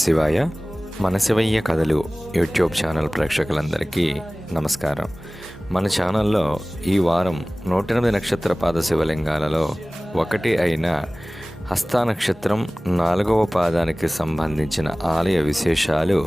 శివాయ మన శివయ్య కథలు యూట్యూబ్ ఛానల్ ప్రేక్షకులందరికీ నమస్కారం. మన ఛానల్లో ఈ వారం నూట ఎనిమిది నక్షత్ర పాద శివలింగాలలో ఒకటి అయిన హస్త నక్షత్రం నాలుగవ పాదానికి సంబంధించిన ఆలయ విశేషాలు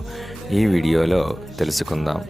ఈ వీడియోలో తెలుసుకుందాం.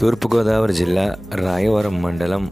తూర్పుగోదావరి జిల్లా రాయవరం మండలం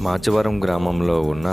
మాచవరం గ్రామంలో ఉన్న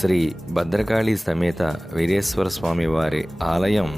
శ్రీ భద్రకాళి సమేత వీరేశ్వర స్వామి వారి ఆలయం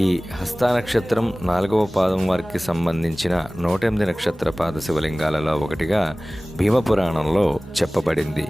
ఈ హస్త నక్షత్రం నాలుగవ పాదం వారికి సంబంధించిన నూట ఎనిమిది నక్షత్ర పాద శివలింగాలలో ఒకటిగా భీమపురాణంలో చెప్పబడింది.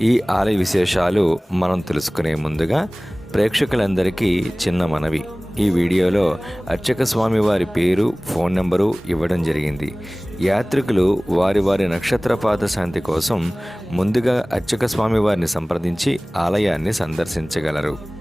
ఈ ఆలయ విశేషాలు మనం తెలుసుకునే ముందుగా ప్రేక్షకులందరికీ చిన్న మనవి. ఈ వీడియోలో అర్చక స్వామి వారి పేరు ఫోన్ నెంబరు ఇవ్వడం జరిగింది. యాత్రికులు వారి వారి నక్షత్రపాత శాంతి కోసం ముందుగా అర్చక స్వామి వారిని సంప్రదించి ఆలయాన్ని సందర్శించగలరు.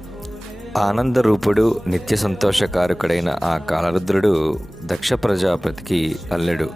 ఆనందరూపుడు నిత్య సంతోషకారకుడైన ఆ కాలరుద్రుడు దక్ష ప్రజాపతికి అల్లెడు.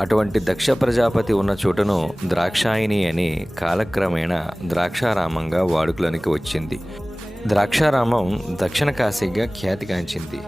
అటువంటి దక్ష ప్రజాపతి ఉన్న చోటను ద్రాక్షాయిని అని కాలక్రమేణా ద్రాక్షారామంగా వాడుకలోనికి వచ్చింది. ద్రాక్షారామం దక్షిణ కాశీగా ఖ్యాతిగాంచింది.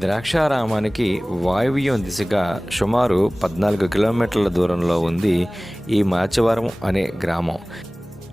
ద్రాక్షారామానికి వాయువ్యం దిశగా సుమారు పద్నాలుగు కిలోమీటర్ల దూరంలో ఉంది ఈ మాచవరం అనే గ్రామం.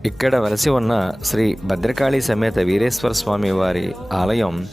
ఇక్కడ వలసి ఉన్న శ్రీ భద్రకాళి సమేత వీరేశ్వర స్వామి వారి ఆలయం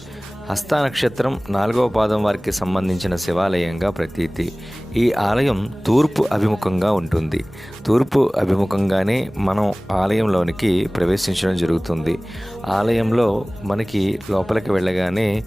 హస్త నక్షత్రం నాలుగవ పాదం వారికి సంబంధించిన శివాలయంగా ప్రతీతి. ఈ ఆలయం తూర్పు అభిముఖంగా ఉంటుంది. తూర్పు అభిముఖంగానే మనం ఆలయంలోనికి ప్రవేశించడం జరుగుతుంది. ఆలయంలో మనకి లోపలికి వెళ్ళగానే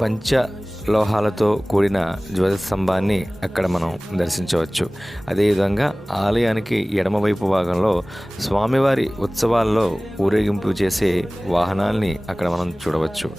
పంచ లోహాలతో కూడిన ధ్వజస్తంభాన్ని అక్కడ మనం దర్శించవచ్చు. అదేవిధంగా ఆలయానికి ఎడమవైపు భాగంలో స్వామివారి ఉత్సవాల్లో ఊరేగింపు చేసే వాహనాల్ని అక్కడ మనం చూడవచ్చు.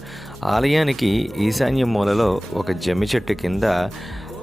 ఆలయానికి ఈశాన్య మూలలో ఒక జమ్మి చెట్టు కింద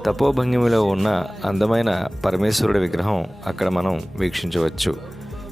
తపోభంగిమిలో ఉన్న అందమైన పరమేశ్వరుడి విగ్రహం అక్కడ మనం వీక్షించవచ్చు.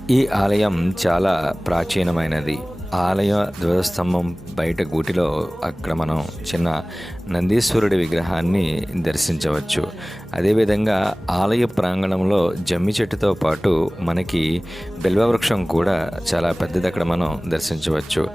ఈ ఆలయం చాలా ప్రాచీనమైనది. ఆలయ ధ్వజస్తంభం బయట గూటిలో అక్కడ మనం చిన్న నందీశ్వరుడి విగ్రహాన్ని దర్శించవచ్చు. అదేవిధంగా ఆలయ ప్రాంగణంలో జమ్మి చెట్టుతో పాటు మనకి బిల్వవృక్షం కూడా చాలా పెద్దది అక్కడ మనం దర్శించవచ్చు.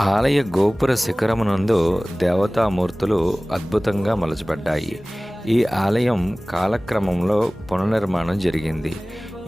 ఆలయ గోపుర శిఖరమునందు దేవతామూర్తులు అద్భుతంగా మలచబడ్డాయి. ఈ ఆలయం కాలక్రమంలో పునర్నిర్మాణం జరిగింది.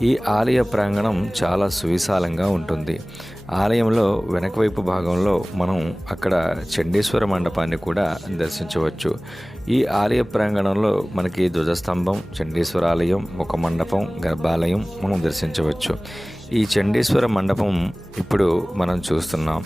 ఈ ఆలయ ప్రాంగణం చాలా సువిశాలంగా ఉంటుంది. ఆలయంలో వెనకవైపు భాగంలో మనం అక్కడ చండీశ్వర మండపాన్ని కూడా దర్శించవచ్చు. ఈ ఆలయ ప్రాంగణంలో మనకి ధ్వజస్తంభం చండీశ్వర ఆలయం ఒక మండపం గర్భాలయం మనం దర్శించవచ్చు. ఈ చండీశ్వర మండపం ఇప్పుడు మనం చూస్తున్నాం.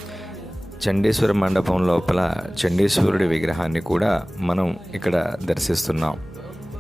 చండీశ్వర మండపం లోపల చండీశ్వరుడి విగ్రహాన్ని కూడా మనం ఇక్కడ దర్శిస్తున్నాం.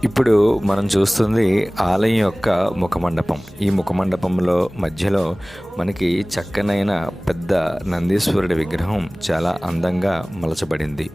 ఇప్పుడు మనం చూస్తుంది ఆలయం యొక్క ముఖమండపం. ఈ ముఖమండపంలో మధ్యలో మనకి చక్కనైన పెద్ద నందీశ్వరుడి విగ్రహం చాలా అందంగా మలచబడింది.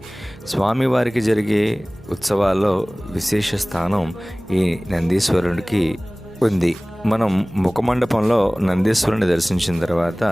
స్వామివారికి జరిగే ఉత్సవాల్లో విశేష స్థానం ఈ నందీశ్వరుడికి ఉంది. మనం ముఖమండపంలో నందీశ్వరుని దర్శించిన తర్వాత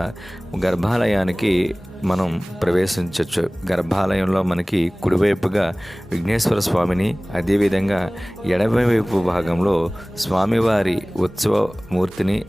గర్భాలయానికి మనం ప్రవేశించవచ్చు గర్భాలయంలో మనకి కుడివైపుగా విఘ్నేశ్వర స్వామిని అదేవిధంగా ఎడమవైపు భాగంలో స్వామివారి ఉత్సవ మూర్తిని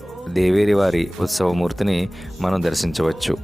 వారి ఉత్సవమూర్తిని మనం దర్శించవచ్చు.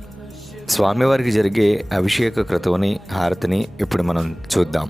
స్వామివారికి జరిగే అభిషేక క్రతువుని హారతిని ఇప్పుడు మనం చూద్దాం.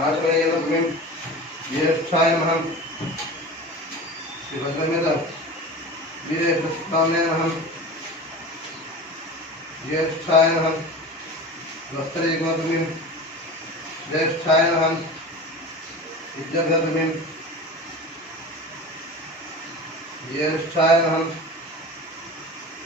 आश्रयेदस्मिन् ज्येष्ठाय महं श्रीभद्रमेत वीरेभ्यस्ताम्ने अहं ज्येष्ठाय अहं वस्त्रैकमतुमिं ज्येष्ठाय अहं विद्याभ्यतुमिं ज्येष्ठाय अहं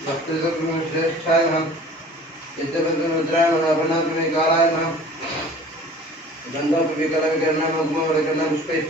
वस्त्रैकमतुमिं श्रेष्ठाय अहं यद्यपि मुद्राय मनाभनाभ्यमे कालाय अहं गंगा पुण्यकलङ्करणमग्मवरकरणपुष्पैः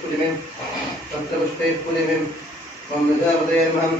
सप्तपुष्पैः मम नृतवदयमहं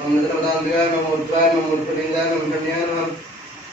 मम नृतपदान्तिकाय मम उद्वाय मम उर्पलिङ्गाय मम कन्यानहं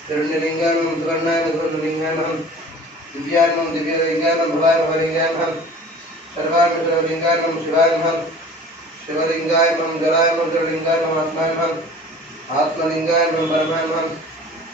शरण्यलिङ्गाय मम सुवर्णाय सुवर्णलिङ्गानहं दिव्याय भवाय भवलिङ्गानहं सर्वाय सर्वलिङ्गाय मम शिवाय मम जलाय मम जललिङ्गाय मम आत्माय नमः आत्मलिङ्गाय मम परमाय नमः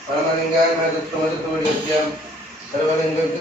परमलिङ्गाय मम तत्समस्तमोडित्यं सर्वलिङ्गस्य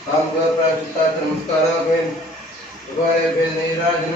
कामगा प्राचिता नमस्कार बेन उभाय बेन नीराजन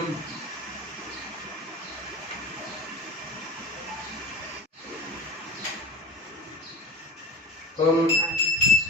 हम।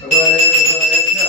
अगारे अगारे क्या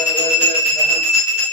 अगारे अगारे हम।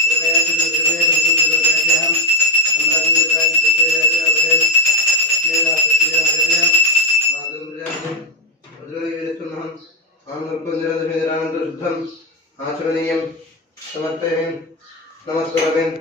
रुपये रुपये रुपये रुपये हम। हमारा भी रुपये रुपये रुपये रुपये रुपये रुपये रुपये माध्यम रुपये और जो ये सुन हम हम रुपये रुपये रुपये रुपये ఆచరణీయం సమర్పయం నమస్కారం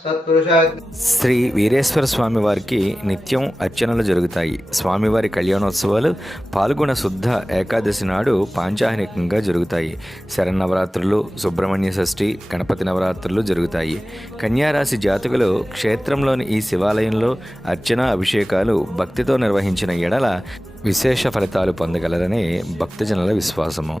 శ్రీ వీరేశ్వర స్వామి వారికి నిత్యం అర్చనలు జరుగుతాయి. స్వామివారి కళ్యాణోత్సవాలు పాల్గొన శుద్ధ ఏకాదశి నాడు పాంచాహనికంగా జరుగుతాయి. శరన్నవరాత్రులు సుబ్రహ్మణ్య షష్ఠి గణపతి నవరాత్రులు జరుగుతాయి. కన్యారాశి జాతకులు క్షేత్రంలోని ఈ శివాలయంలో అర్చన అభిషేకాలు భక్తితో నిర్వహించిన ఎడల విశేష ఫలితాలు పొందగలరని భక్తజనుల విశ్వాసము.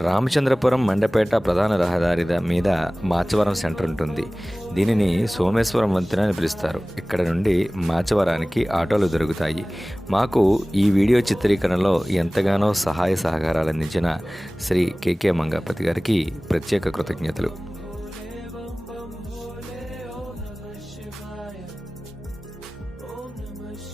రామచంద్రపురం మండపేట ప్రధాన రహదారి మీద మాచవరం సెంటర్ ఉంటుంది. దీనిని సోమేశ్వరం వంతెన అని పిలుస్తారు. ఇక్కడ నుండి మాచవరానికి ఆటోలు దొరుకుతాయి. మాకు ఈ వీడియో చిత్రీకరణలో ఎంతగానో సహాయ సహకారాలు అందించిన శ్రీ కేకే మంగాపతి గారికి ప్రత్యేక కృతజ్ఞతలు.